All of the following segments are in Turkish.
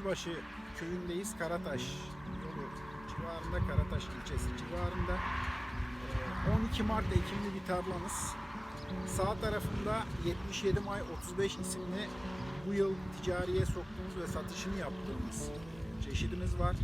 Yüzbaşı köyündeyiz. Karataş yolu civarında, Karataş ilçesi civarında. Ee, 12 Mart ekimli bir tarlamız. Sağ tarafında 77 May 35 isimli bu yıl ticariye soktuğumuz ve satışını yaptığımız çeşidimiz var.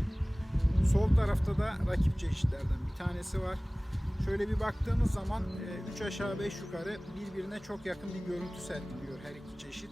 Sol tarafta da rakip çeşitlerden bir tanesi var. Şöyle bir baktığımız zaman 3 aşağı 5 yukarı birbirine çok yakın bir görüntü sergiliyor her iki çeşit.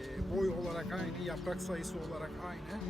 E, Boy olarak aynı, yaprak sayısı olarak aynı.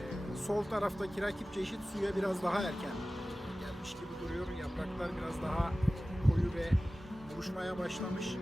E, Sol taraftaki rakip çeşit suya biraz daha erken gelmiş gibi duruyor. Yapraklar biraz daha koyu ve buruşmaya başlamış.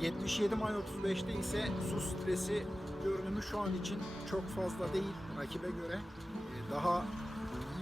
77 May 35'te ise su stresi görünümü şu an için çok fazla değil rakibe göre. E, Daha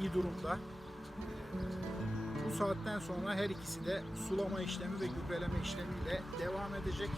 iyi durumda. Bu saatten sonra her ikisi de sulama işlemi ve gübreleme işlemiyle devam edecek.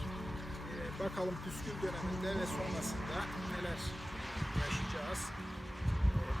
Ee, bakalım püskül döneminde ve sonrasında neler yaşayacağız.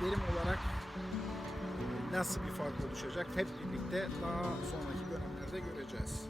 Ee, verim olarak e, nasıl bir fark oluşacak hep birlikte daha sonraki dönemlerde göreceğiz.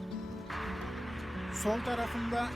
Sol tarafında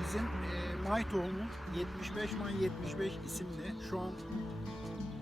bizim e, May tohumu 75 May 75 isimli şu an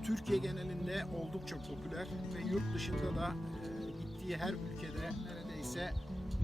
Türkiye genelinde oldukça popüler ve yurt dışında da e, gittiği her ülkede neredeyse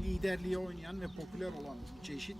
liderliğe oynayan ve popüler olan çeşit.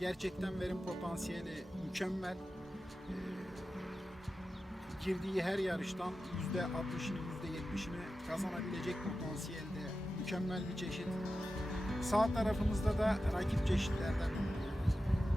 Gerçekten verim potansiyeli mükemmel. E, girdiği her yarıştan %60'ını %70'ini kazanabilecek potansiyelde mükemmel bir çeşit. Sağ tarafımızda da rakip çeşitlerden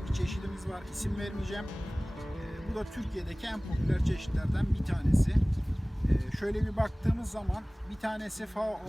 bir çeşidimiz var. İsim vermeyeceğim. Ee, Bu da Türkiye'deki en popüler çeşitlerden bir tanesi. Ee, Şöyle bir baktığımız zaman bir tanesi FAO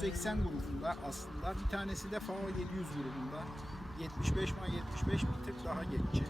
650-680 grubunda aslında. Bir tanesi de FAO 700 grubunda. 75 May 75 bir tık daha geçici.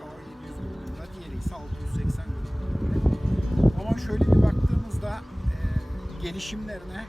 FAO 700 grubunda. Diğeri ise 680 grubunda. Ama şöyle bir baktığımızda e, gelişimlerine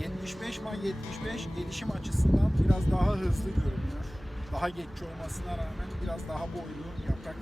75 May 75 gelişim açısından biraz daha hızlı görünüyor. Daha geç olmasına rağmen biraz daha boylu, yaprak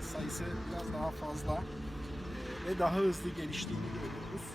sayısı biraz daha fazla e, ve daha hızlı geliştiğini görüyoruz.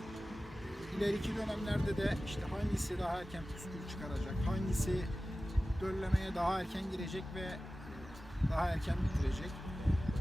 E, İleriki dönemlerde de işte hangisi daha erken püskül çıkaracak, hangisi döllemeye daha erken girecek ve daha erken bitirecek.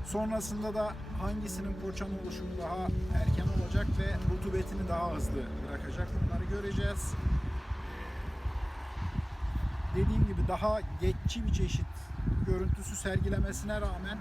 Sonrasında da hangisinin poçan oluşumu daha erken olacak ve rutubetini daha hızlı bırakacak bunları göreceğiz. Dediğim gibi daha geçici bir çeşit görüntüsü sergilemesine rağmen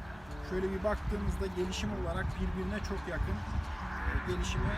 şöyle bir baktığımızda gelişim olarak birbirine çok yakın e, gelişimi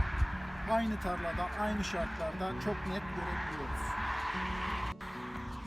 aynı tarlada, aynı şartlarda çok net görebiliyoruz.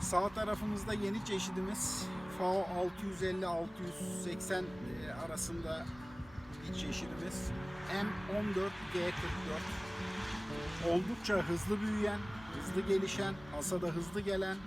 Sağ tarafımızda yeni çeşidimiz FAO 650-680 e, arasında bir çeşidimiz M14G44 oldukça hızlı büyüyen, hızlı gelişen, hasada hızlı gelen,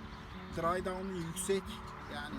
dry down'u yüksek yani e,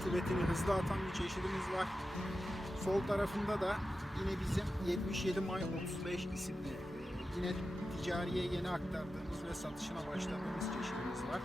rutubetini hızlı atan bir çeşidimiz var. Sol tarafında da yine bizim 77 May 35 isimli e, yine ticariye yeni aktardığımız ve satışına başladığımız çeşidimiz var.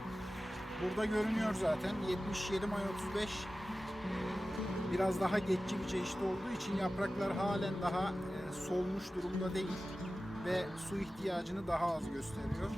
Burada görünüyor zaten 77 May 35 biraz daha geçici bir çeşit olduğu için yapraklar halen daha e, solmuş durumda değil ve su ihtiyacını daha az gösteriyor.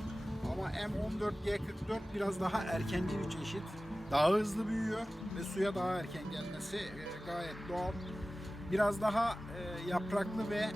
Ama M14G44 biraz daha erkenci bir çeşit. Daha hızlı büyüyor ve suya daha erken gelmesi e, gayet doğal. Biraz daha e, yapraklı ve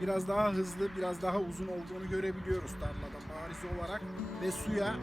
biraz daha hızlı, biraz daha uzun olduğunu görebiliyoruz tarlada bariz olarak ve suya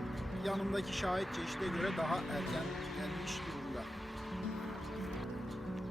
yanındaki şahit çeşide göre daha erken gelmiş durumda.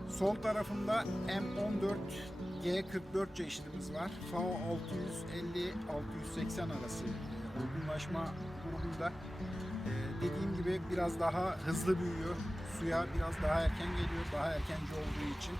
Sol tarafında M14 G44 çeşidimiz var. FAO 650-680 arası olgunlaşma grubunda. E, dediğim gibi biraz daha hızlı büyüyor. Suya biraz daha erken geliyor, daha erkenci olduğu için.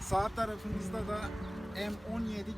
Sağ tarafımızda da M17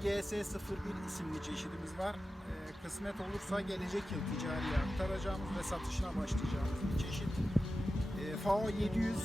GS01 isimli çeşidimiz var. E, kısmet olursa gelecek yıl ticariye aktaracağımız ve satışına başlayacağımız bir çeşit. E, FAO 700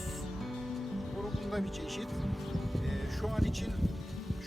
grubunda bir çeşit. Ee, şu an için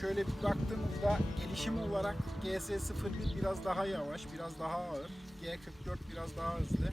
şöyle bir baktığımızda gelişim olarak GS01 biraz daha yavaş, biraz daha ağır. G44 biraz daha hızlı.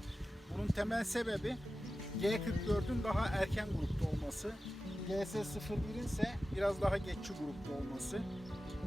Bunun temel sebebi G44'ün daha erken grupta olması. GS01'in ise biraz daha geçici grupta olması.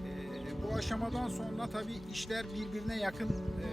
Ee, bu aşamadan sonra tabii işler birbirine yakın e,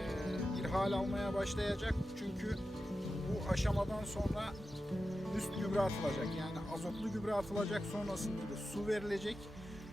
bir hal almaya başlayacak. Çünkü bu aşamadan sonra üst gübre atılacak. Yani azotlu gübre atılacak sonrasında da su verilecek.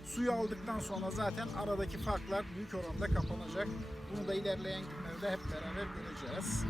Suyu aldıktan sonra zaten aradaki farklar büyük oranda kapanacak. Bunu da ilerleyen günlerde hep beraber göreceğiz.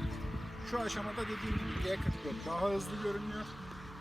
Şu aşamada dediğim gibi G44 daha hızlı görünüyor.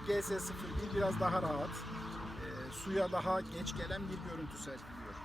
GS01 biraz daha rahat. Ee, suya daha geç gelen bir görüntü sergiliyor.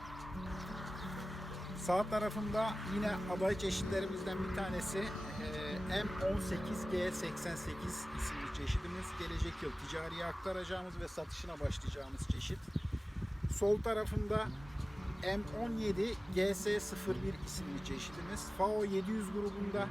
Sağ tarafında yine aday çeşitlerimizden bir tanesi e, M18G88 isimli çeşidimiz. Gelecek yıl ticariye aktaracağımız ve satışına başlayacağımız çeşit. Sol tarafında M17 GS01 isimli çeşidimiz. FAO 700 grubunda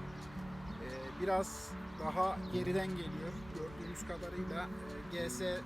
e, biraz daha geriden geliyor. Gördüğünüz kadarıyla e, GS e,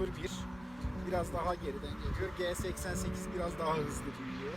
01 biraz daha geriden geliyor. G88 biraz daha hızlı büyüyor.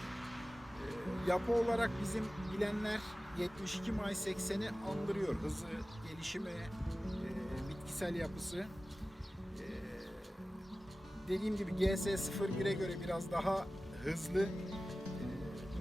Yapı olarak bizim bilenler 72 May 80'i andırıyor. Hızı, gelişimi, e, bitkisel yapısı. E, dediğim gibi GS01'e göre biraz daha hızlı. E,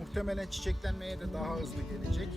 muhtemelen çiçeklenmeye de daha hızlı gelecek.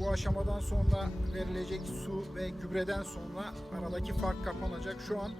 Bu aşamadan sonra verilecek su ve gübreden sonra aradaki fark kapanacak. Şu an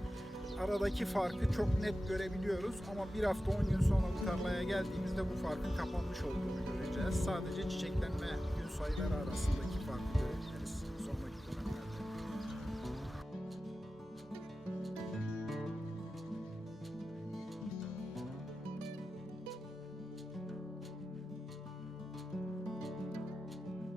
aradaki farkı çok net görebiliyoruz ama bir hafta 10 gün sonra bu tarlaya geldiğimizde bu farkın kapanmış olduğunu göreceğiz. Sadece çiçeklenme gün sayıları arasındaki farkı göreceğiz.